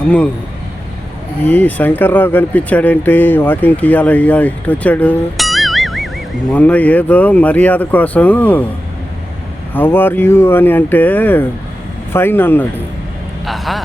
అమ్ము ఈ శంకర్రావు కనిపించాడేంటి? వాకింగ్కి ఇవ్వాలి ఇటు వచ్చాడు మొన్న ఏదో మర్యాద కోసం హౌ ఆర్ యూ అని అంటే ఫైన్ అన్నాడు.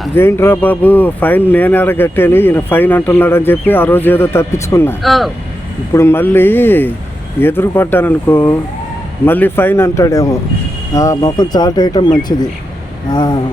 ఇదేంట్రా బాబు? ఫైన్ నేను ఆడ కట్టాను ఈయన ఫైన్ అంటున్నాడు అని చెప్పి ఆ రోజు ఏదో తప్పించుకున్నా. ఇప్పుడు మళ్ళీ ఎదురు పడ్డాననుకో మళ్ళీ ఫైన్ అంటాడేమో. ఆ ముఖం చాటేయటం మంచిది. ఆ.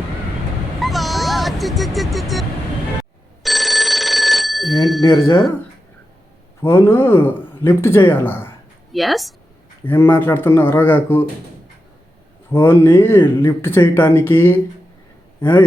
ఏంటి నీరజ ఫోను లిఫ్ట్ చేయాలా Yes? ఏం మాట్లాడుతున్నావు అరగాకు ఫోన్ని లిఫ్ట్ చేయటానికి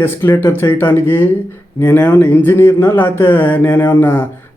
ఎస్కలేటర్ చేయటానికి నేనేమన్నా ఇంజనీర్నా లేకపోతే నేనేమన్నా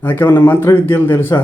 నాకేమన్నా మంత్ర విద్యలు తెలుసా?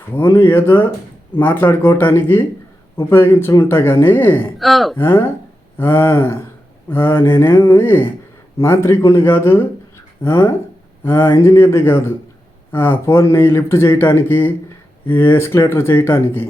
ఫోను ఏదో మాట్లాడుకోవటానికి ఉపయోగించుకుంటా కానీ Oh. ఆ? ఆ, ఆ, నేనేమి మాంత్రికుని కాదు ఆ? ఇంజనీర్ని కాదు. ఆ ఫోన్ని లిఫ్ట్ చేయటానికి ఎస్కలేటర్ చేయటానికి.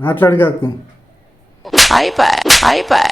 మాట్లాడగాకు అయిపోయి అయిపోయి